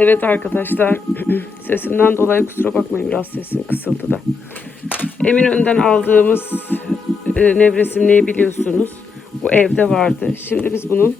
Evet arkadaşlar sesimden dolayı kusura bakmayın biraz sesim kısıldı da. Eminönü'nden aldığımız e, nevresimliği biliyorsunuz. Bu evde vardı. Şimdi biz bunun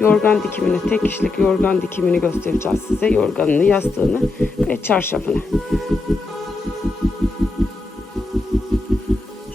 yorgan dikimini, tek kişilik yorgan dikimini göstereceğiz size. Yorganını, yastığını ve çarşafını.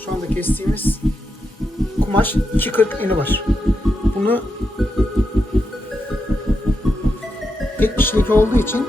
Şu anda kestiğimiz kumaş 2.40 eni var. Bunu tek kişilik olduğu için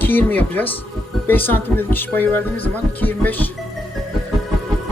2.20 yapacağız. 5 santimlik dikiş payı verdiğimiz zaman 2.25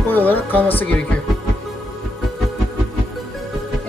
boy olarak kalması gerekiyor.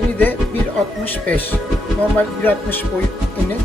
Eni de 1.65. Normal 1.60 boy eni.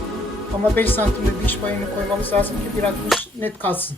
Ama 5 santimlik dikiş payını koymamız lazım ki 1.60 net kalsın.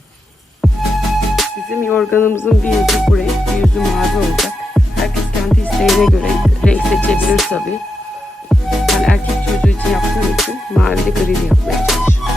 Bizim yorganımızın bir yüzü burayı, bir yüzü mavi olacak. Herkes kendi isteğine göre renk seçebilir tabii. Ben erkek yaptığım için mavili grili yapmaya çalışıyorum.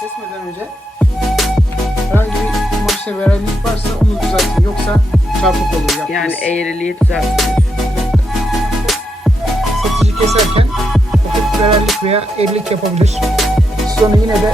kesmeden önce herhangi bir kumaşta verenlik varsa onu düzeltin. Yoksa çarpık olur yaptığınız. Yani eğriliği düzeltilir. Satıcı keserken hafif vererlik veya evlilik yapabilir. Onu yine de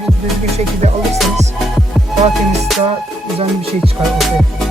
bir düzgün şekilde alırsanız daha temiz, daha düzenli bir şey çıkar ortaya.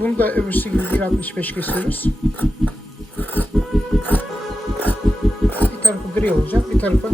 Bunu da öbürsü gibi 1.65 kesiyoruz. Bir tarafı gri olacak, bir tarafı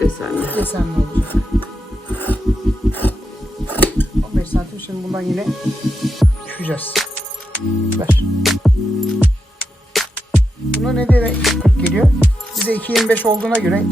Desenli. desenli olacak. 15 santim şimdi bundan yine düşeceğiz. Ver. Buna ne de 40 geliyor? Bize 2.25 olduğuna göre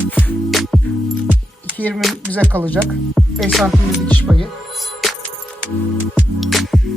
2.20 bize kalacak. 5 santim bir dikiş payı.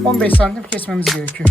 15 santim kesmemiz gerekiyor.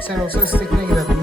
Sen olsa istekine girerdin.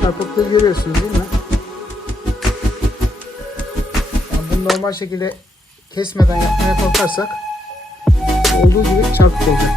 Çarpıklığı görüyorsunuz değil mi? Normal şekilde kesmeden yapmaya kalkarsak olduğu gibi çarpık olacak.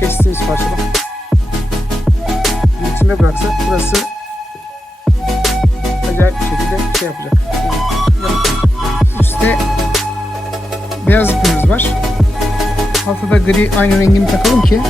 Kestiğimiz parçada içinde bıraksak burası acayip bir şekilde şey yapacak. Üstte beyaz ipimiz var. Da gri aynı rengini takalım ki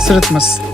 sırıtmasın.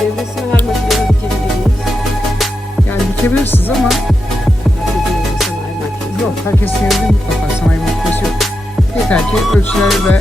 Devresini her makineye dikebilir miyiz? Yani dikebilirsiniz ama yok herkes yerinde mutlaka sanayi makinesi yok. Yeter ki ölçüleri ve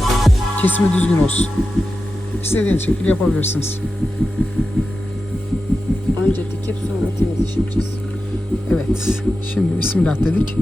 kesimi düzgün olsun. İstediğiniz şekilde yapabilirsiniz. Önce dikip sonra temiz iş yapacağız. Evet. Şimdi Bismillah dedik.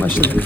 Başladık.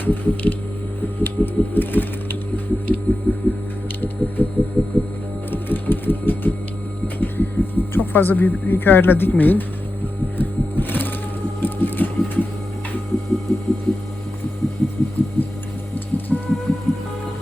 Çok fazla büyük, büyük ayarla dikmeyin.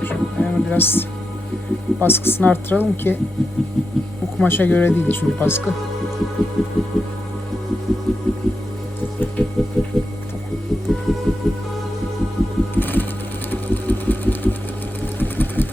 Şu biraz baskısını arttıralım ki kumaşa göre değil çünkü baskı.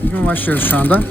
Bugün başlıyoruz şu anda.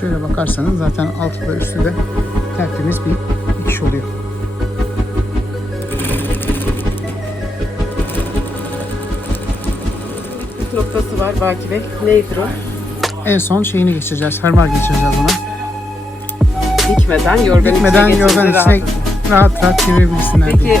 Şöyle bakarsanız zaten altı da üstü de tertemiz bir dikiş oluyor. Püf noktası var Baki Bey. Nedir o? En son şeyini geçeceğiz. Fermuar geçireceğiz buna. Dikmeden yorgan Bitmeden içine yorgan geçince içine rahat. rahat rahat çevirebilsinler diye. Peki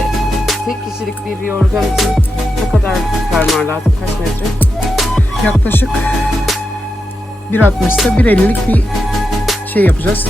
tek kişilik bir yorgan için ne kadar fermuar lazım? Kaç metre? Yaklaşık 1.60 ise 1.50'lik bir şey yapacağız.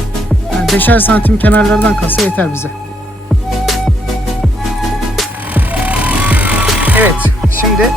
Yani 5'er santim kenarlardan kalsa yeter bize. Evet, şimdi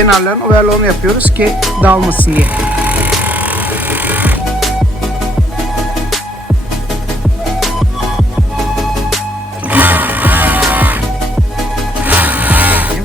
kenarların overlock'unu yapıyoruz ki dağılmasın diye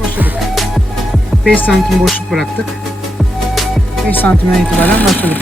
başladık. 5 santim boşluk bıraktık. 5 santimden itibaren başladık.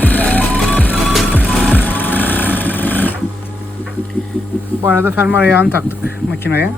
Bu arada fermuar ayağını taktık makineye.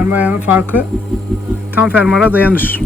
Fermuar ayağının farkı tam fermuara dayanır.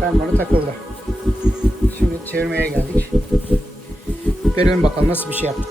Fermuarı takıldı. Şimdi çevirmeye geldik. Görelim bakalım nasıl bir şey yaptık.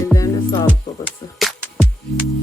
Ellerine sağlık babası.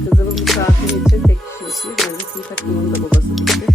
Kızımın misafiri için tek bir nevresim takımının da babası bitti.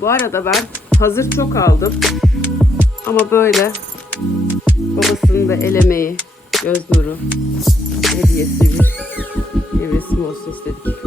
Bu arada ben hazır çok aldım. Ama böyle babasının da el emeği, göz nuru hediyesi bir nevresim olsun istedik.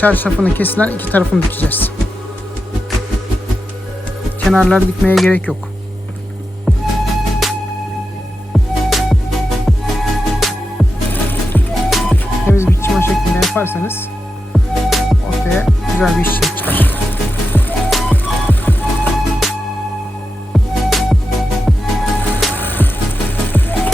Çarşafını kesilen iki tarafını dikeceğiz. Kenarları dikmeye gerek yok. Temiz bir çima şeklinde yaparsanız ortaya güzel bir iş çıkar.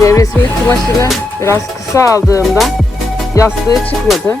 Nevresimlik çamaşırı biraz kısa aldığımda yastığı çıkmadı.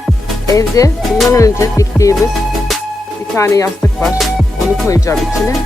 Evde bundan önce diktiğimiz bir tane yastık var. Onu koyacağım içine.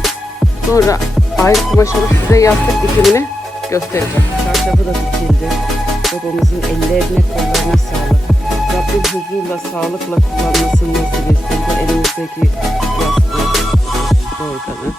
Sonra ayrı kumaşımı size yastık dikimini göstereceğim. Çarşafı da dikildi. Babamızın ellerine kollarına sağlık. Rabbim huzurla, sağlıkla kullanmasını nasip etsin. Bu elimizdeki yastığı, yorganı.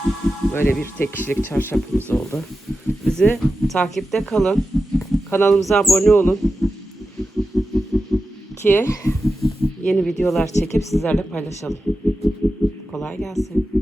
Böyle bir tek kişilik çarşafımız oldu. Bizi takipte kalın. Kanalımıza abone olun. Ki yeni videolar çekip sizlerle paylaşalım. Kolay gelsin.